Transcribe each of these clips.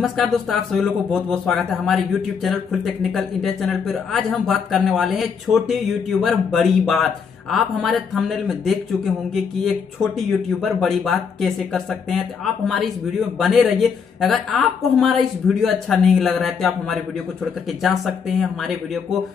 नमस्कार दोस्तों, आप सभी लोगों को बहुत बहुत स्वागत है हमारे YouTube channel full technical India channel पर। आज हम बात करने वाले हैं छोटे यूट्यूबर बड़ी बात। आप हमारे थंबनेल में देख चुके होंगे कि एक छोटी यूट्यूबर बड़ी बात कैसे कर सकते हैं। तो आप हमारे इस वीडियो में बने रहिए। अगर आपको हमारा इस वीडियो अच्छा नहीं लग रहा है तो आप हमारे वीडियो को छोड़ करके जा सकते हैं। हमारे वीडियो को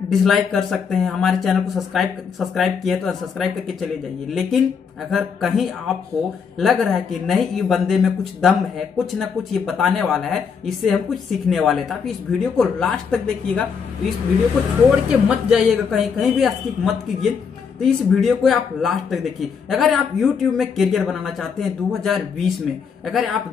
डिसलाइक कर सकते हैं, हमारे चैनल को सब्सक्राइब सब्सक्राइब किए तो सब्सक्राइब करके चले जाइए। लेकिन अगर कहीं आपको लग रहा है कि नहीं, ये बंदे में कुछ दम है, कुछ ना कुछ ये बताने वाला है, इससे हम कुछ सीखने वाले तो आप इस वीडियो को लास्ट तक देखिएगा, इस वीडियो को छोड़ के मत जाइएगा, कहीं कहीं भी स्किप मत कीजिए तो इस वीडियो को आप लास्ट तक देखिए। अगर आप YouTube में करियर बनाना चाहते हैं 2020 में, अगर आप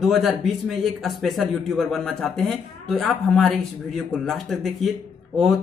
2020 में एक स्पेशल यूट्यूबर बनना चाहते हैं तो आप हमारे इस वीडियो को लास्ट तक देखिए और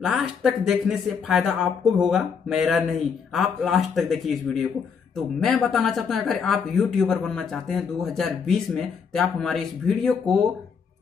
लास्ट तक देखने से फ़ायदा आपको भी होगा, मेरा नहीं। आप लास्ट तक देखिए इस वीडियो को। तो मैं बताना चाहता हूँ, अगर आप यूट्यूबर बनना चाहते हैं 2020 में तो आप हमारे इस वीडियो को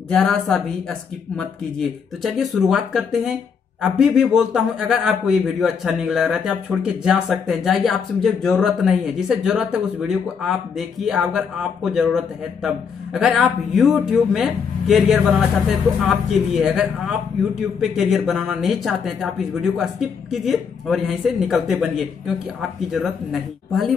जरा सा भी स्किप मत कीजिए। तो चलिए शुरुआत करते हैं। अभी भी बोलता हूँ, अगर आपको ये वीडियो अच्छा नहीं लग रहा है तो आप छोड़ के जा सकते हैं। जाइए, आपसे मुझे ज़रूरत नहीं है। जिसे ज़रूरत है, उस वीडियो को आप देखिए। अगर आपको ज़रूरत है, तब। अगर आप YouTube में कैरियर बनाना चाहते हैं तो आपके लिए है। अगर आप YouTube पे कैरियर बनाना नहीं चाहते हैं तो आप इस वीडियो को स्किप कीजिए और यहीं से निकलते बनिए, क्योंकि आपकी ज़रूरत नहीं। पहली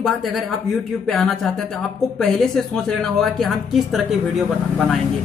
बात, अगर आप YouTube पे आना चाहते हैं तो आपको पहले से सोच लेना होगा कि हम किस तरह के वीडियो बनाएँगे।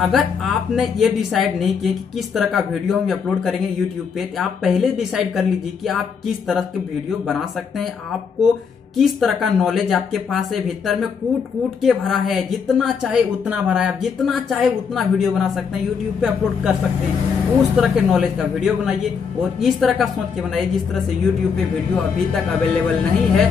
अगर आपने ये डिसाइड नहीं किया कि किस तरह का वीडियो हम अपलोड करेंगे यूट्यूब पे तो आप पहले डिसाइड कर लीजिए कि आप किस तरह के वीडियो बना सकते हैं। आपको किस तरह का नॉलेज आपके पास है, भीतर में कूट कूट के भरा है, जितना चाहे उतना भरा है। आप जितना चाहे उतना वीडियो बना सकते हैं यूट्यूब पे अपलोड कर सकते हैं। उस तरह के नॉलेज का वीडियो बनाइए और इस तरह का सोच के बनाइए जिस तरह से यूट्यूब पे वीडियो अभी तक अवेलेबल नहीं है,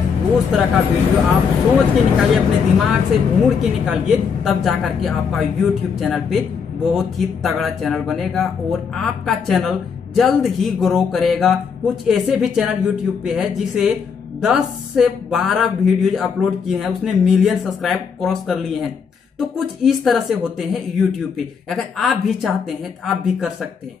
उस तरह का वीडियो आप सोच के निकालिए, अपने दिमाग से ढूंढ के निकालिए, तब जाकर के आपका यूट्यूब चैनल पे बहुत ही तगड़ा चैनल बनेगा और आपका चैनल जल्द ही ग्रो करेगा। कुछ ऐसे भी चैनल यूट्यूब पे है जिसे 10 से 12 वीडियो अपलोड किए हैं, उसने मिलियन सब्सक्राइब क्रॉस कर लिए हैं। तो कुछ इस तरह से होते हैं यूट्यूब पे। अगर आप भी चाहते हैं तो आप भी कर सकते हैं।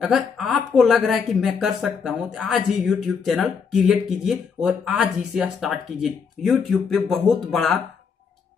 अगर आपको लग रहा है कि मैं कर सकता हूँ तो आज ही यूट्यूब चैनल क्रिएट कीजिए और आज ही से स्टार्ट कीजिए। यूट्यूब पे बहुत बड़ा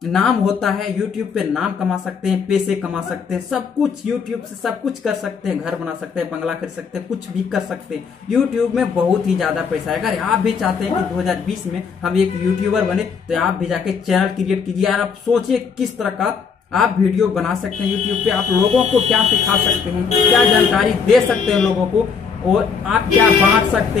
नाम होता है यूट्यूब पे नाम कमा सकते हैं, पैसे कमा सकते हैं, सब कुछ यूट्यूब से सब कुछ कर सकते हैं, घर बना सकते हैं, बंगला खरीद सकते हैं, कुछ भी कर सकते हैं। यूट्यूब में बहुत ही ज़्यादा पैसा है। अगर आप भी चाहते हैं कि 2020 में हम एक यूट्यूबर बने तो आप भी जाके चैनल क्रिएट कीजिए और आप सोचिए किस तरह का आप वीडियो बना सकते हैं यूट्यूब पे। आप लोगों को क्या सिखा सकते हैं, क्या जानकारी दे सकते हैं लोगों को, और आप क्या बांट सकते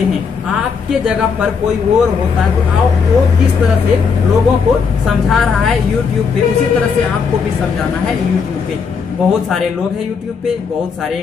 हैं। आपके जगह पर कोई और होता है तो आप वो किस तरह से लोगों को समझा रहा है यूट्यूब पे, उसी तरह से आपको भी समझाना है यूट्यूब पे। बहुत सारे लोग हैं यूट्यूब पे, बहुत सारे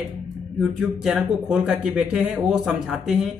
यूट्यूब चैनल को खोल करके बैठे हैं, वो समझाते हैं,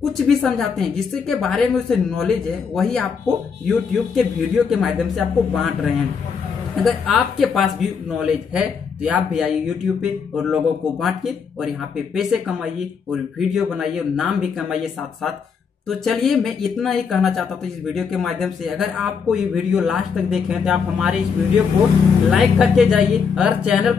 कुछ भी समझाते हैं जिसके बारे में उसे नॉलेज है, वही आपको यूट्यूब के वीडियो के माध्यम से आपको बांट रहे हैं। अगर आपके पास भी नॉलेज है तो आप भी आइए यूट्यूब पे और लोगों को बांटिए और यहाँ पे पैसे कमाइए और वीडियो बनाइए और नाम भी कमाइए साथ साथ तो चलिए मैं इतना ही कहना चाहता था इस वीडियो के माध्यम से अगर आपको ये वीडियो लास्ट तक देखे तो आप हमारे इस वीडियो को लाइक करके जाइए। अगर चैनल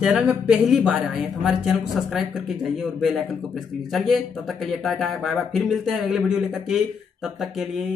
चैनल में पहली बार आए हैं तो हमारे चैनल को सब्सक्राइब करके जाइए और बेल आइकन को प्रेस करिए चलिए, तब तक के लिए टाटा बाय बाय फिर मिलते हैं अगले वीडियो लेकर के। तब तक के लिए